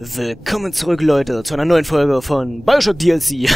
Willkommen zurück, Leute, zu einer neuen Folge von Bioshock DLC.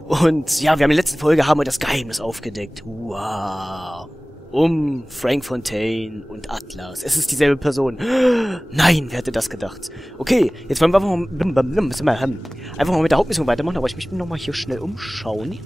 und ja, wir haben in der letzten Folge haben wir das Geheimnis aufgedeckt. Wow. Um Frank Fontaine und Atlas. Es ist dieselbe Person. Nein, wer hätte das gedacht? Okay, jetzt wollen wir einfach mal, einfach mal mit der Hauptmission weitermachen, aber ich möchte mich nochmal hier schnell umschauen.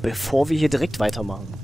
Bevor wir hier direkt weitermachen.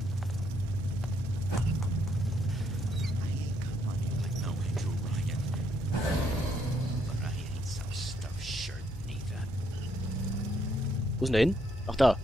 Wo ist denn der hin? Ach, da.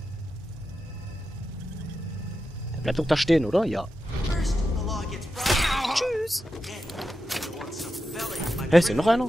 Der bleibt doch da stehen, oder? Ja. Tschüss. Hä, ist hier noch einer?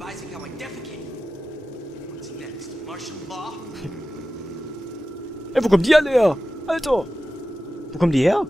Ey, wo kommen die alle her? Alter! Wo kommen die her?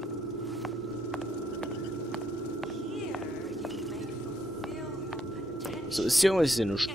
So ist hier, ist hier nicht.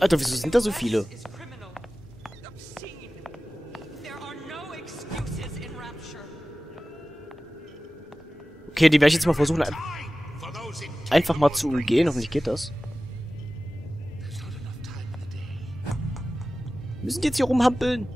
Alter, wieso sind da so viele? Okay, die werde ich jetzt mal versuchen, einfach mal zu umgehen. Hoffentlich geht das. Müssen die jetzt hier rumhampeln?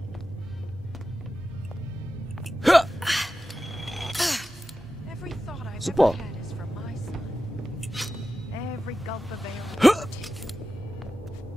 Super.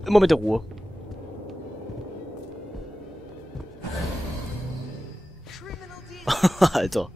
Immer mit der Ruhe. Alter.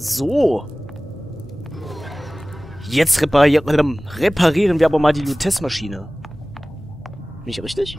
So. Jetzt reparieren, reparieren wir aber mal die Lutess-Maschine. Bin ich richtig?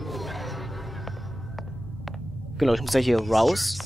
Genau, ich muss ja hier raus.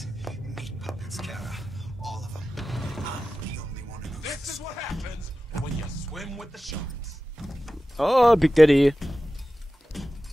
Oh, Big Daddy.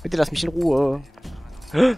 Bitte lass mich in Ruhe. Du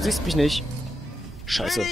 siehst mich nicht. Scheiße.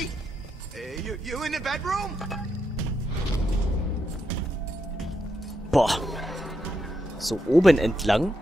Boah. So oben entlang.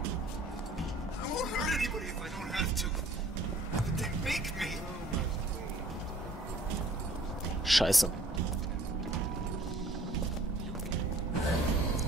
Scheiße.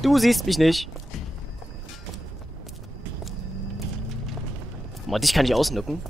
Du siehst mich nicht. Mal, dich kann ich ausnücken.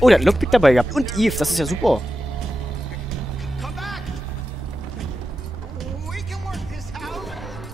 Oh, der hat Lockpick dabei gehabt. Und Eve, das ist ja super.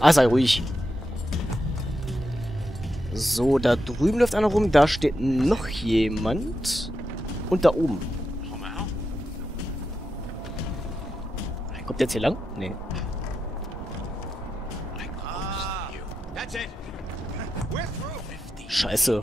Ah, sei ruhig. So, da drüben läuft einer rum. Da steht noch jemand. Und da oben. Kommt der jetzt hier lang? Nee. Scheiße.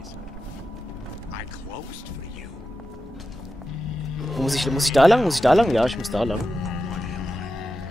Muss ich, muss ich da lang? Muss ich da lang? Ja, ich muss da lang.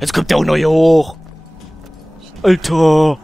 Jetzt kommt der auch hier hoch. Alter.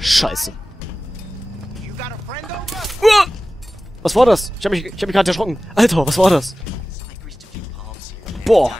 Scheiße. Was war das? Ich habe mich, ich hab mich gerade erschrocken. Alter, was war das? Boah.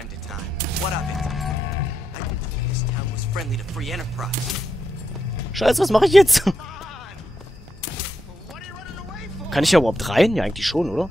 Scheiße, was mache ich jetzt? Kann ich ja überhaupt rein? Ja, eigentlich schon, oder?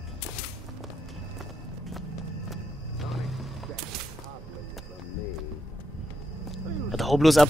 Ja, hau bloß ab.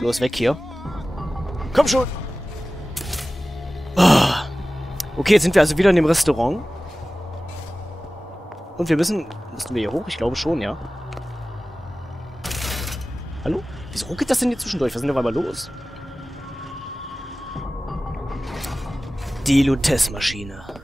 Bloß weg hier. Komm schon! Ah. Okay, jetzt sind wir also wieder in dem Restaurant. Und wir müssen... Müssen wir hier hoch? Ich glaube schon, ja. Hallo? Wieso ruckelt das denn hier zwischendurch? Was ist denn auf einmal los? Die Lutess-Maschine.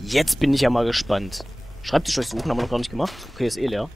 Jetzt bin ich ja mal gespannt. Schreibtisch durchsuchen, haben wir noch gar nicht gemacht. Okay, ist eh leer.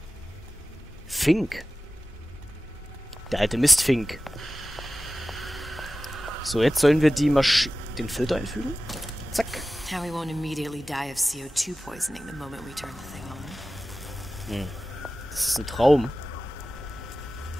Fink. Der alte Mistfink. So, jetzt sollen wir die Masch den Filter einfügen. Zack. Harry won't immediately die of CO2 poisoning the moment we turn the thing on. Hm. Das ist ein Traum.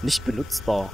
Nicht benutzbar.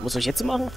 Muss ich jetzt machen?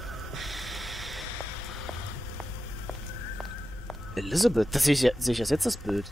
Elizabeth, das sehe ich, ja, jetzt das Bild.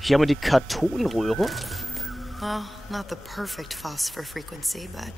Hier haben wir die Kartonröhre. Well, not the perfect phosphor frequency, but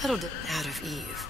that'll do out of Eve.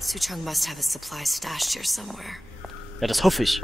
Suchong must have a supply stashed here somewhere. Ja, das hoffe ich.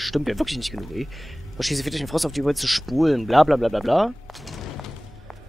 Stimmt ja wirklich nicht genug, ey. Verschieße wirklich den Frost auf die Welt zu spulen. Bla bla bla bla bla.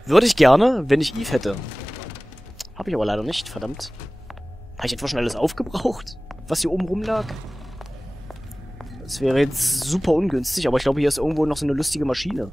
Würde ich gerne, wenn ich Eve hätte. Habe ich aber leider nicht, verdammt. Habe ich etwa schon alles aufgebraucht? Was hier oben rumlag? Das wäre jetzt super ungünstig, aber ich glaube, hier ist irgendwo noch so eine lustige Maschine.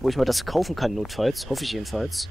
Wo ich mal das kaufen kann, notfalls. Hoffe ich jedenfalls.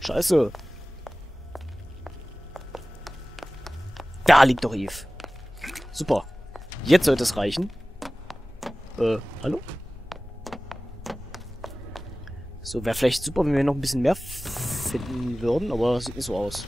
Scheiße. Da liegt doch Eve. Super. Jetzt sollte es reichen. Äh, hallo? So, wäre vielleicht super, wenn wir noch ein bisschen mehr finden würden, aber sieht nicht so aus.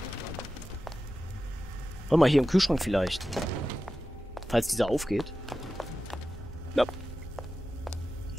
Warte mal, hier im Kühlschrank vielleicht. Falls dieser aufgeht. Ja.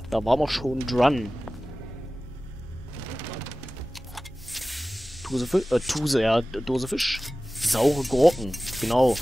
Da waren wir schon dran. Tuse Fisch, äh, Tuse, ja, Dose Fisch. Saure Gurken, genau.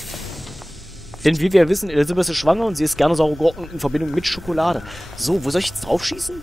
Denn wie wir wissen, Elisabeth ist schwanger und sie isst gerne saure Gurken in Verbindung mit Schokolade. So, wo soll ich jetzt draufschießen?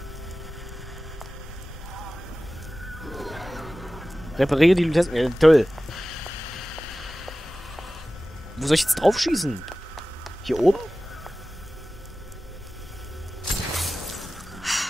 Repariere die Lutessen. Ja, toll. Wo soll ich jetzt draufschießen? Hier oben?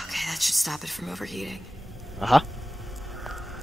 Okay, that should stop it from overheating. Aha.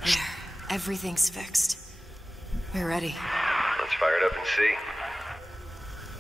There, everything's fixed. We're ready. Let's fire it up and see.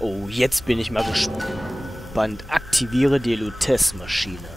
Oh, jetzt bin ich mal gespannt. Aktiviere die Lutess-Maschine.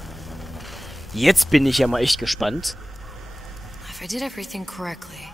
Jetzt bin ich ja mal echt gespannt. If I did everything correctly,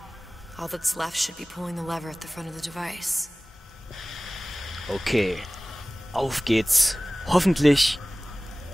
all that's left should be pulling the lever at the front of the device. Okay. Auf geht's. Hoffentlich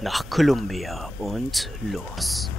nach Columbia und los.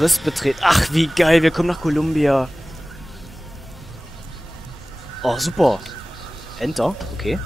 Riss betreten. Ach, wie geil. Wir kommen nach Columbia. Oh, super. Enter. Okay.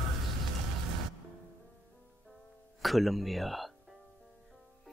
Columbia.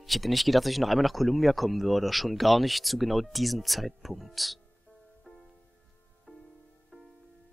Ich hätte nicht gedacht, dass ich noch einmal nach Columbia kommen würde. Schon gar nicht zu genau diesem Zeitpunkt.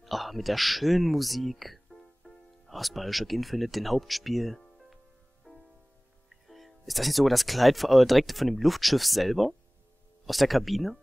Ah, mit der schönen Musik. Aus Bioshock Infinite, den Hauptspiel. Ist das nicht sogar das Kleid äh, direkt von dem Luftschiff selber? Aus der Kabine?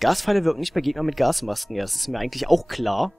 Gaspfeile wirken nicht bei Gegnern mit Gasmasken. Ja, das ist mir eigentlich auch klar.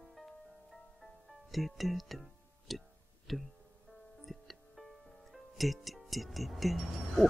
Oh.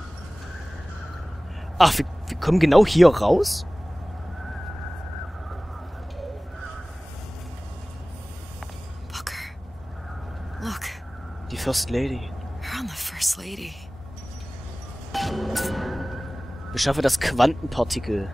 Ach, wir, wir kommen genau hier raus? Booker. Look, Die First Lady. you're on the First Lady. Beschaffe das Quantenpartikel.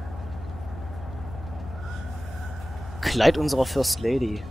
Kleid unserer First Lady.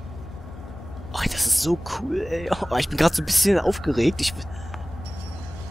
Ach, das ist so cool, ey. Oh, ich bin gerade so ein bisschen aufgeregt. Ich.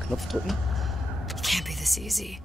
Knopf drücken. Can't be this easy.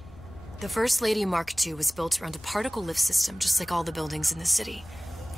The First Lady Mark II was built around a particle lift system, just like all the buildings in the city.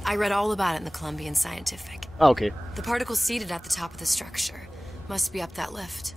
I read all about it in the Columbian Scientific. Ah, okay. The particles seated at the top of the structure must be up that lift.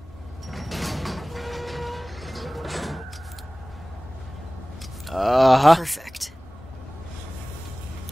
Aha. Perfect.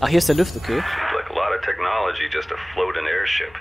Ach, hier ist der Lift, okay. Seems like a lot of technology just to float an airship.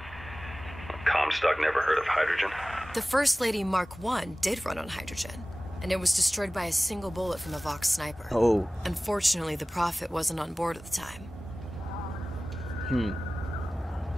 Comstock never heard of hydrogen. The First Lady Mark I did run on hydrogen, and it was destroyed by a single bullet from a Vox sniper. Oh. Unfortunately, the Prophet wasn't on board at the time.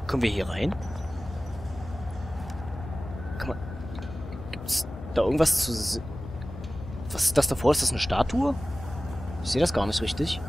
Kommen wir hier rein? Kann man... Gibt's da irgendwas zu... Was ist das davor? Ist das eine Statue? Ich sehe das gar nicht richtig.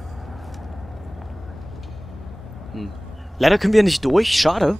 Hm. Leider können wir nicht durch. Schade.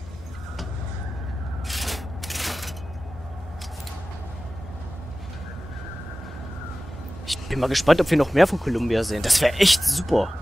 Ich bin mal gespannt, ob wir noch mehr von Columbia sehen. Das wäre echt super.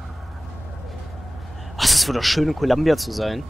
Was, es wird doch schön, in Columbia zu sein.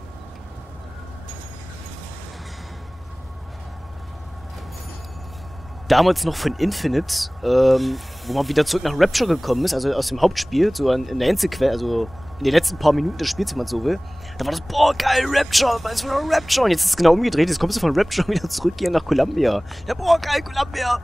Damals noch von Infinite, ähm, wo man wieder zurück nach Rapture gekommen ist, also aus dem Hauptspiel, so in, der Endsequenz, also in den letzten paar Minuten des Spiels, wenn man so will. Da war das, boah, geil, Rapture, was für ein Rapture. Und jetzt ist es genau umgedreht, jetzt kommst du von Rapture wieder zurück hier nach Columbia. Ja, boah, geil, Columbia.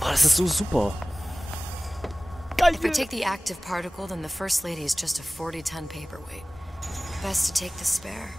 Oh, das ist so super. Geil. If I take the active particle, then the First Lady is just a 40 ton paperweight. Best to take the spare.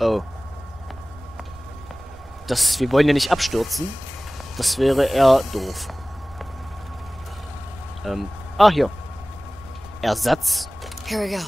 Oh. Das, wir wollen ja nicht abstürzen. Das wäre eher doof. Ähm, ah, hier. Ersatz. Here we go.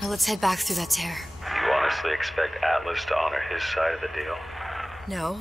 Now let's head back through that tear. You honestly expect Atlas to honor his side of the deal? No,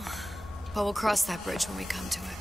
but we'll cross that bridge when we come to it.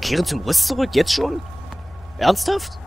Kehren zum Riss zurück? Jetzt schon? Ernsthaft?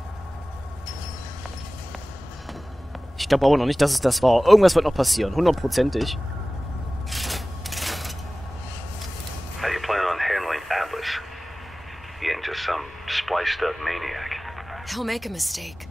Ich glaube aber noch nicht, dass es das war. Irgendwas wird noch passieren. Hundertprozentig. How you plan on handling Atlas? He ain't just some spliced up maniac. He'll make a mistake.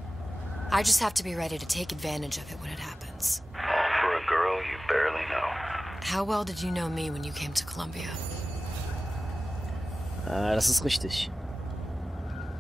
I just have to be ready to take advantage of it when it happens. All for a girl you barely know. How well did you know me when you came to Columbia? Ah, das ist richtig.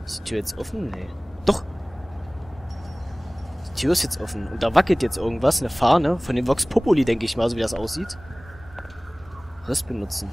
Ist die Tür jetzt offen? Nee. Doch. Die Tür ist jetzt offen. Und da wackelt jetzt irgendwas. Eine Fahne. Von dem Vox Populi, denke ich mal, so wie das aussieht. Riss benutzen.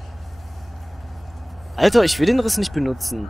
Alter, ich will den Riss nicht benutzen.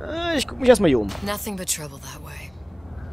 Ich... Äh, ich guck mich erstmal hier um. Nothing but trouble that way.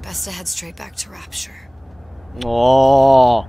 Best to head straight back to Rapture. Oh.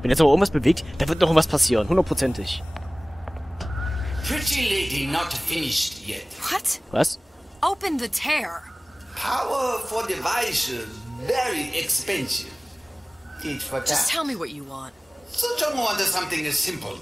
Wenn jetzt aber irgendwas bewegt, da wird noch irgendwas passieren. Hundertprozentig. Pretty lady not finished yet. What? Was? Open the tear! Power for device very expensive. Tit for Just tat. tell me what you want. Such a wonder something is simple.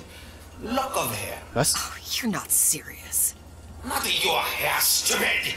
Lock of hair. Was? Oh, you're not serious. Not your hair, stupid.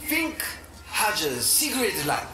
Think has a secret life.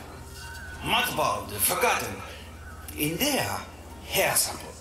Mothballed, forgotten. In there, hair sample.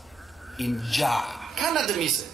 In jar. Cannot miss it.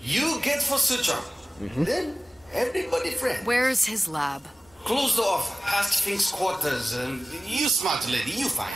You get for suture. Then everybody friend. Where's his lab? Closed off, past Fink's quarters. Um, you smart lady, you find.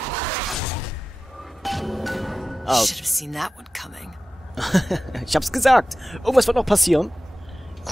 Oh. Should have seen that one coming. Ich hab's gesagt. Irgendwas wird noch passieren.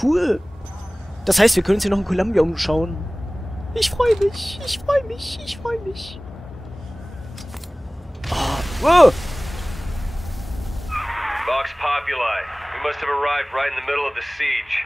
Cool. Das heißt, wir können uns hier noch in Columbia umschauen. Ich freue mich. Ich freue mich. Ich freue mich. Ah, wow. Vox Populi. We must have arrived right in the middle of the siege.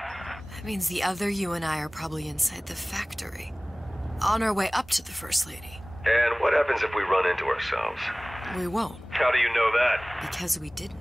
That means the other you and I are probably inside the factory. On our way up to the First Lady. And what happens if we run into ourselves? We won't, How do you know that? because we didn't.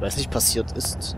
Was nicht passiert ist.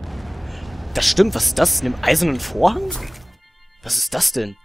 Das stimmt. Was ist das? In dem eisernen Vorhang? Was ist das denn?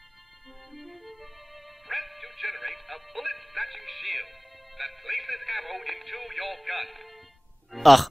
Ach.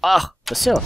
Ach, das ist ja...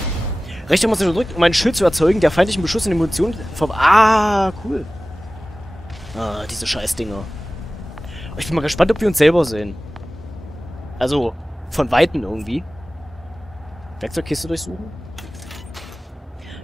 Rechter Maus unterdrückt, um einen Schild zu erzeugen, der feindlichen Beschuss in die Munition vom... Ah, cool. Ah, diese Scheißdinger. Ich bin mal gespannt, ob wir uns selber sehen. Also, von Weitem irgendwie. Werkzeugkiste durchsuchen.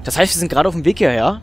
Das heißt, wir sind gerade auf dem Weg hierher.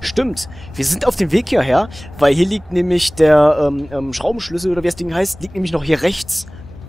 Stimmt, wir sind auf dem Weg hierher, weil hier liegt nämlich der ähm, ähm, Schraubenschlüssel oder wie das Ding heißt, liegt nämlich noch hier rechts.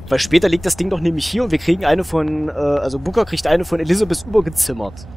Weil später liegt das Ding doch nämlich hier und wir kriegen eine von, äh, also Booker kriegt eine von Elizabeth übergezimmert.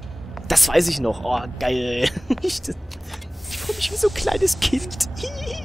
Das weiß ich noch. Oh, geil. ich fühle mich wie so ein kleines Kind.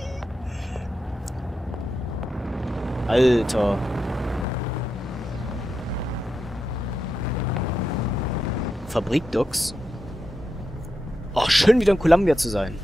Alter. Fabrikdocs. Ach, schön wieder in Columbia zu sein.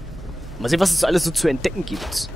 Mal sehen, was es alles so zu entdecken gibt.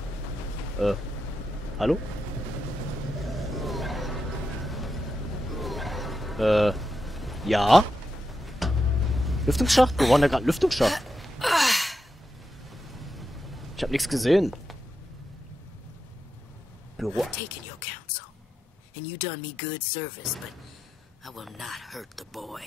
Äh, hallo? Äh, ja? Lüftungsschacht? Wo war da gerade Lüftungsschacht? Ich hab nichts gesehen. Büro. taken your counsel, and you done me good service, but I will not hurt the boy.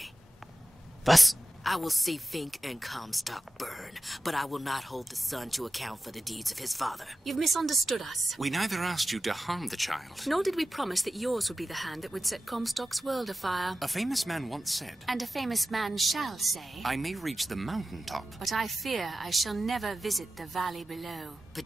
Was? I will see Fink and Comstock burn, but I will not hold the son to account for the deeds of his father. You've misunderstood us. We neither asked you to harm the child. Nor did we promise that yours would be the hand that would set Comstock's world afire. A famous man once said, And a famous man shall say. I may reach the mountaintop. But I fear I shall never visit the valley below. But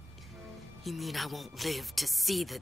you mean I won't live to see the.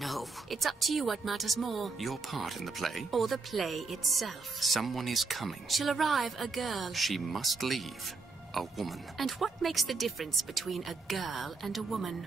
No. It's up to you what matters more. Your part in the play? Or the play itself. Someone is coming. She'll arrive a girl. She must leave. A woman. And what makes the difference between a girl and a woman?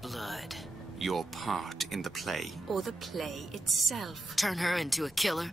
Blood. Your part in the play. Or the play itself. Turn her into a killer?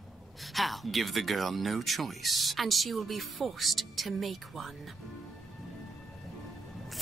How? Give the girl no choice. And she will be forced to make one.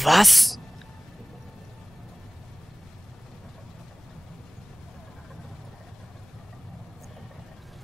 Was?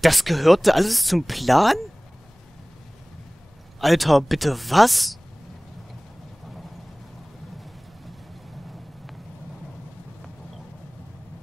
Das gehörte alles zum Plan? Alter, bitte was?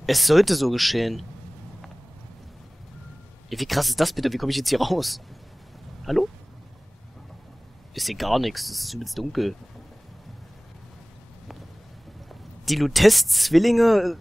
Es sollte so geschehen. Wie krass ist das bitte? Wie komme ich jetzt hier raus? Hallo? Ist hier gar nichts. Es ist übelst dunkel. Die Lutest-Zwillinge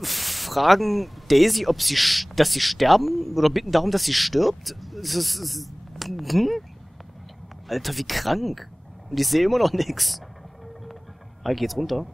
äh, fragen Daisy, ob sie, dass sie sterben oder bitten darum, dass sie stirbt. Es ist, es ist, hm? Alter, wie krank. Und ich sehe immer noch nix. Ah, geht's runter.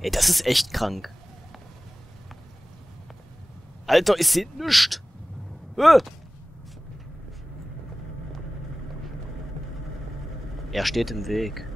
Ey, das ist echt krank. Alter, ich seh nischt. Äh. Er steht im Weg.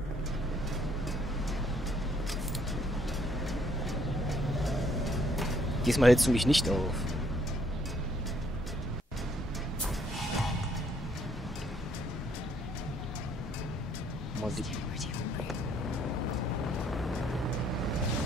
Diesmal hältst du mich nicht auf.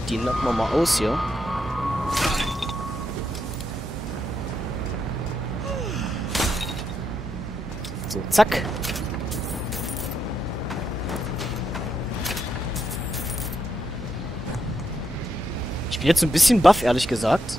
Die, knocken wir mal aus hier. So, zack. Bin jetzt ein bisschen baff, ehrlich gesagt.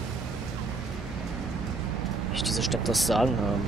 Ich diese Stadt das Sagen haben.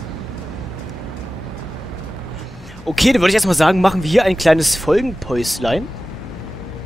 Okay, dann würde ich erstmal sagen, machen wir hier ein kleines Folgenpäuslein.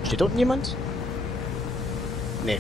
Steht da unten jemand? Nee.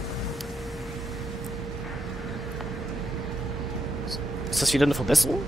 Ist das wieder eine Verbesserung?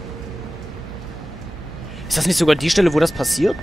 Ist das nicht sogar die Stelle, wo das passiert?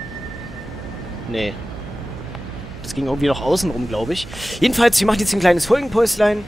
Nee. Das ging irgendwie noch außen rum, glaube ich. Jedenfalls, wir machen jetzt ein kleines Folgenpäuslein.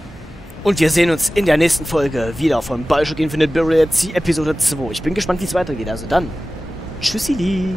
Und wir sehen uns in der nächsten Folge wieder von Bioshock Infinite Burial Episode 2. Ich bin gespannt, wie es weitergeht. Also dann, tschüssili.